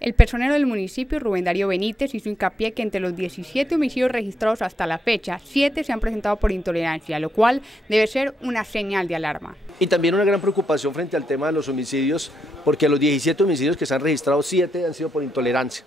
El personero del municipio, Rubén Darío Benítez, hizo hincapié que entre los 17 homicidios registrados hasta la fecha, 7 se han presentado por intolerancia, lo cual debe ser una señal de alarma. Y también una gran preocupación frente al tema de los homicidios, porque los 17 homicidios que se han registrado, 7 han sido por intolerancia.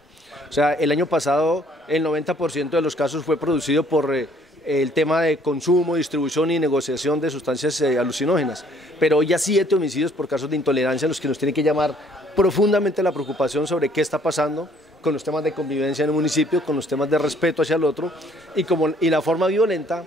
O sea, el año pasado el 90% de los casos fue producido por eh, el tema de consumo, distribución y negociación de sustancias eh, alucinógenas. Pero hoy ya siete homicidios por casos de intolerancia, los que nos tienen que llamar profundamente la preocupación sobre qué está pasando con los temas de convivencia en el municipio, con los temas de respeto hacia el otro y, como, y la forma violenta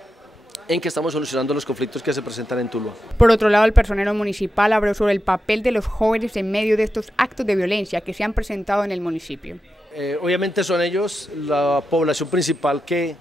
en que estamos solucionando los conflictos que se presentan en Tuluá. Por otro lado, el personero municipal habló sobre el papel de los jóvenes en medio de estos actos de violencia que se han presentado en el municipio. Eh, obviamente son ellos la población principal que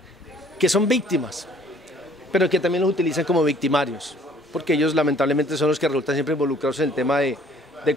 que son víctimas, pero que también los utilizan como victimarios, porque ellos lamentablemente son los que resultan siempre involucrados en el tema de,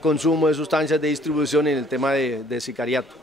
consumo de sustancias, de distribución y en el tema de, sicariato.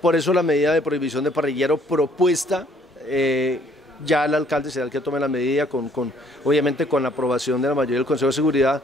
Por eso la medida de prohibición de parrillero propuesta, eh, ya el alcalde será el que tome la medida, con, obviamente con la aprobación de la mayoría del Consejo de Seguridad,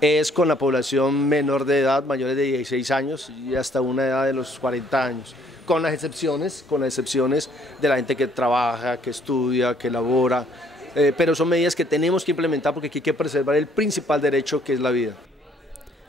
es con la población menor de edad, mayores de 16 años y hasta una edad de los 40 años con las excepciones, con las excepciones de la gente que trabaja, que estudia, que labora, eh, pero son medidas que tenemos que implementar porque hay que preservar el principal derecho que es la vida.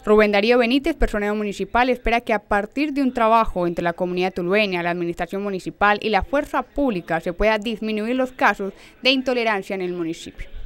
Rubén Darío Benítez, personero municipal, espera que a partir de un trabajo entre la comunidad tulueña, la administración municipal y la fuerza pública se pueda disminuir los casos de intolerancia en el municipio.